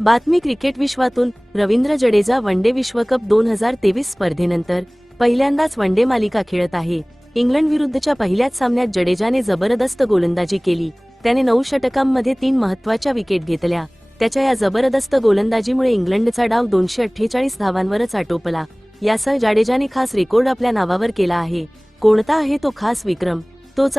बातमी क्रिकेट विश्वातून रवींद्र जडेजा वनडे विश्वकप दोन हजार तेवीस स्पर्धेनंतर पहिल्यांदाच वनडे मालिका खेळत आहे. इंग्लंड विरुद्धच्या पहिल्याच सामन्यात जडेजाने जबरदस्त गोलंदाजी केली. त्याने नऊ षटकांमध्ये तीन महत्त्वाच्या विकेट घेतल्या. त्याच्या या जबरदस्त गोलंदाजीमुळे इंग्लंडचा डाव दोनशे अठ्ठेचाळीस धावांवरच आटोपला. यासह जाडेजाने खास रेकॉर्ड आपल्या नावावर केला आहे. कोणता आहे तो खास विक्रम? तोच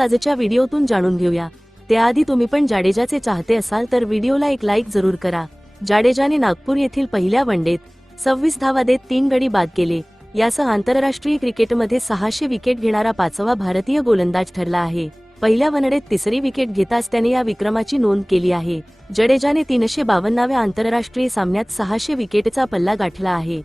आजच्या व्हिडिओतून जाणून घेऊया. त्याआधी तुम्ही पण जाडेजाचे चाहते असाल तर व्हिडिओला एक लाईक जरूर करा. जाडेजाने नागपूर येथील पहिल्या वनडेत सव्वीस धावा देत तीन गडी बाद केले. यासह आंतरराष्ट्रीय क्रिकेटमध्ये सहाशे विकेट घेणारा पाचवा भारतीय गोलंदाज ठरला आहे. पहिल्या वनडेत तिसरी विकेट घेताच त्याने या विक्रमाची नोंद केली आहे. जडेजाने तीनशे बावन्नाव्या आंतरराष्ट्रीय सामन्यात सहाशे विकेटचा पल्ला गाठला आहे.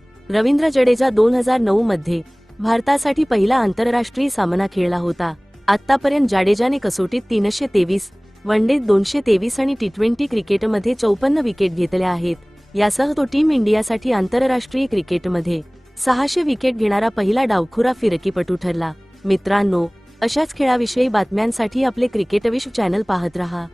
रवींद्र जडेजा दोन हजार नऊ मध्ये भारतासाठी पहिला आंतरराष्ट्रीय सामना खेळला होता. आतापर्यंत जाडेजाने कसोटीत तीनशे तेवीस वनडेत दोनशे तेवीस आणि टी ट्वेंटी क्रिकेटमध्ये चौपन्न विकेट घेतल्या आहेत. यासह तो टीम इंडियासाठी आंतरराष्ट्रीय क्रिकेटमध्ये सहाशे विकेट घेणारा पहिला डावखुरा फिरकीपटू ठरला. मित्रांनो अशाच खेळाविषयी बातम्यांसाठी आपले क्रिकेटविश चॅनल पाहत रहा.